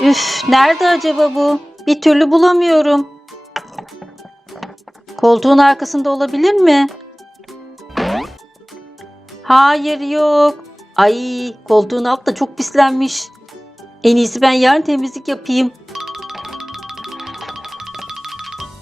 Üf, nerede acaba bu? Bir türlü bulamıyorum. Koltuğun arkasında olabilir mi? Hayır yok. Ay koltuğun altı da çok pislenmiş. En iyisi ben yarın temizlik yapayım.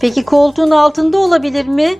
Peki koltuğun altında olabilir mi?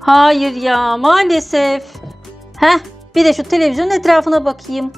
Hayır ya maalesef. Heh bir de şu televizyonun etrafına bakayım.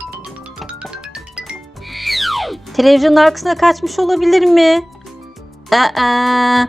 Televizyonun arkasına kaçmış olabilir mi? Aa.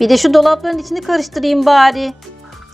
Bir de şu dolapların içini karıştırayım bari.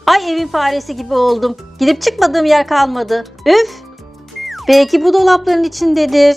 Ay evin faresi gibi oldum. Gidip çıkmadığım yer kalmadı. Üf. Belki bu dolapların içindedir.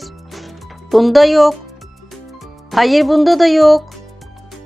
Bunda yok. Hayır bunda da yok.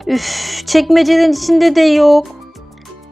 Üf, çekmecelerin içinde de yok.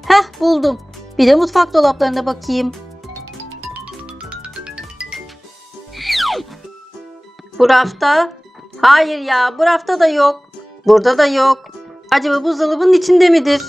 Heh buldum. Bir de mutfak dolaplarına bakayım. Bu rafta? Hayır ya bu rafta da yok. Burada da yok. Acaba buzdolabının içinde midir?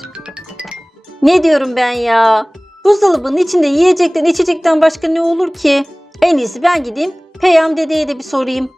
Ne diyorum ben ya? Buzdolabının içinde yiyecekten içecekten başka ne olur ki? En iyisi ben gideyim Peyam dedeye de bir sorayım.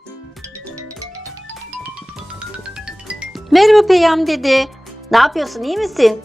Merhaba Peyam dede. Ne yapıyorsun iyi misin?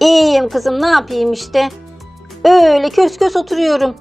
İyiyim kızım ne yapayım işte. Öyle kös kös oturuyorum.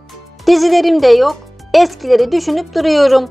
Dizilerim de yok. Eskileri düşünüp duruyorum.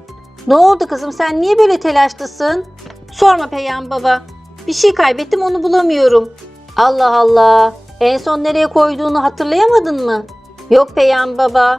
Ne oldu kızım sen niye böyle telaşlısın? Sorma Peyam baba. Bir şey kaybettim onu bulamıyorum. Allah Allah. En son nereye koyduğunu hatırlayamadın mı? Yok Peyam baba.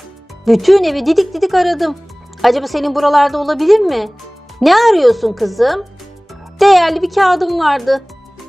Bütün evi didik didik aradım. Acaba senin buralarda olabilir mi? Ne arıyorsun kızım? Değerli bir kağıdım vardı.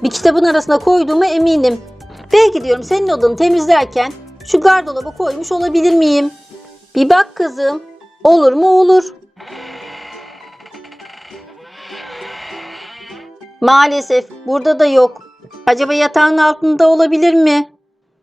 Bir kitabın arasına koyduğuma eminim. Belki diyorum senin odanı temizlerken şu gardolaba koymuş olabilir miyim? Bir bak kızım. Olur mu olur. Maalesef burada da yok. Acaba yatağın altında olabilir mi?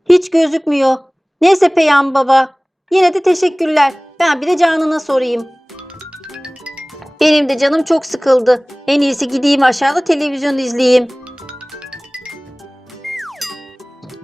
Hiç gözükmüyor. Neyse Peyam baba. Yine de teşekkürler. Ben bir de Canan'a sorayım. Benim de canım çok sıkıldı. En iyisi gideyim aşağıda televizyon izleyeyim.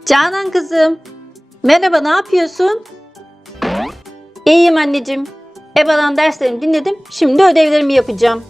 Canan kızım. Merhaba ne yapıyorsun? İyiyim anneciğim. EBA'dan derslerimi dinledim. Şimdi ödevlerimi yapacağım.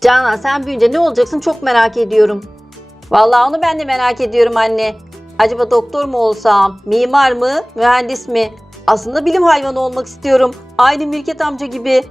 Canan sen büyüyünce ne olacaksın çok merak ediyorum. Vallahi onu ben de merak ediyorum anne. Acaba doktor mu olsam, mimar mı, mühendis mi? Aslında bilim hayvanı olmak istiyorum. Aynı Mirket amca gibi.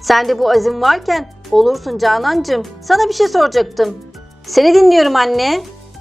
Sen de bu azim varken olursun Canancığım. Sana bir şey soracaktım. Seni dinliyorum anne.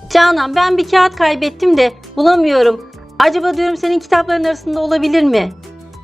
Canan ben bir kağıt kaybettim de bulamıyorum. Acaba diyorum senin kitapların arasında olabilir mi?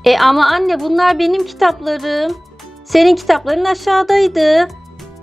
E ama anne bunlar benim kitaplarım. Senin kitapların aşağıdaydı.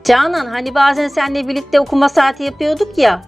Canan hani bazen seninle birlikte okuma saati yapıyorduk ya.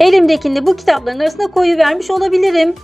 Elimdekini bu kitapların arasına koyu vermiş olabilirim.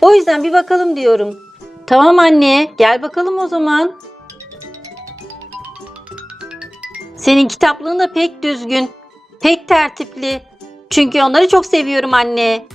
O yüzden bir bakalım diyorum. Tamam anne, gel bakalım o zaman. Senin kitaplığın da pek düzgün, pek tertipli. Çünkü onları çok seviyorum anne.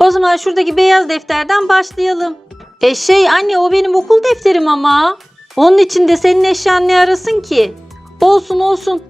O zaman şuradaki beyaz defterden başlayalım. E şey anne o benim okul defterim ama. Onun içinde senin eşyan ne arasın ki? Olsun olsun.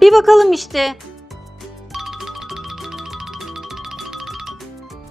Bir bakalım işte.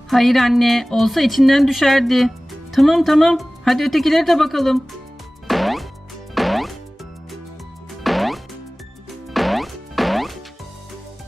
Hayır anne, olsa içinden düşerdi. Tamam tamam, hadi ötekileri de bakalım.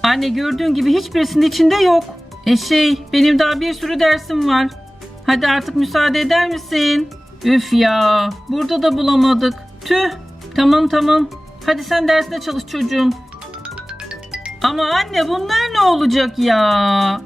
Anne gördüğün gibi hiçbirisinin içinde yok. E şey, benim daha bir sürü dersim var. Hadi artık müsaade eder misin? Üf ya, burada da bulamadık. Tüh, tamam tamam. Hadi sen dersine çalış çocuğum. Ama anne bunlar ne olacak ya?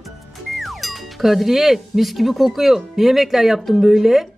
Kadriye mis gibi kokuyor. Ne yemekler yaptın böyle?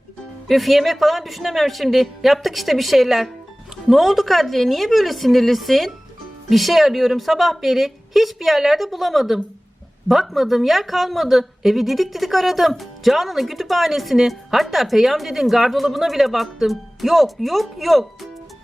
Üf yemek falan düşünemem şimdi. Yaptık işte bir şeyler. Ne oldu Kadriye? Niye böyle sinirlisin? Bir şey arıyorum sabah beri. Hiçbir yerlerde bulamadım. Bakmadığım yer kalmadı. Evi didik didik aradım. Canan'ın kütüphanesini hatta Peyam dedin gardırobuna bile baktım. Yok yok yok.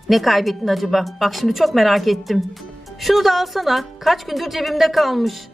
Ne kaybettin acaba? Bak şimdi çok merak ettim. Şunu da alsana. Kaç gündür cebimde kalmış.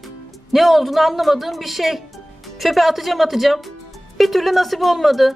Ne olduğunu anlamadığım bir şey. Çöpe atacağım atacağım. Bir türlü nasip olmadı.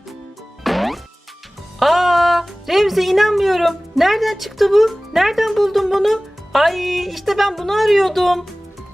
Aa, Remzi inanmıyorum. Nereden çıktı bu? Nereden buldun bunu? Ay işte ben bunu arıyordum.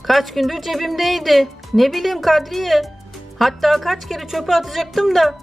Kaç gündür cebimdeydi. Ne bileyim Kadriye. Hatta kaç kere çöpe atacaktım da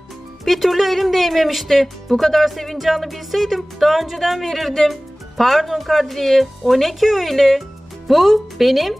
bir türlü elim değmemişti. Bu kadar sevineceğini bilseydim daha önceden verirdim. Pardon Kadriye. O ne ki öyle? Bu benim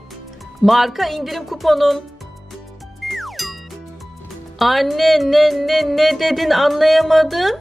marka indirim kuponum. Anne ne ne ne dedin anlayamadım.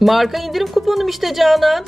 Marka indirim kuponum işte Canan.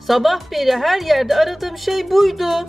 Sabah beri her yerde aradığım şey buydu.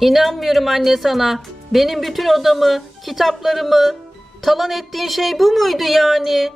İnanmıyorum anne sana. Benim bütün odamı, kitaplarımı talan ettiğin şey bu muydu yani?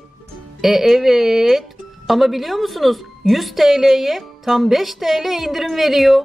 E evet. Ama biliyor musunuz 100 TL'ye tam 5 TL indirim veriyor.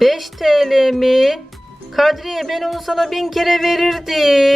5 TL mi? Kadriye ben onu sana bin kere verirdim.